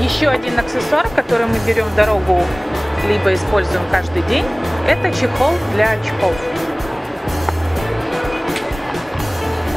Еще один аксессуар, который мы берем в дорогу, либо используем каждый день, это чехол для очков.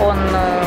Он э,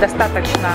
достаточно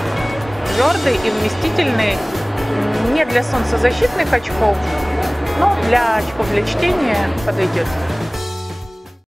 твердый и вместительный, не для солнцезащитных очков, но для очков для чтения подойдет.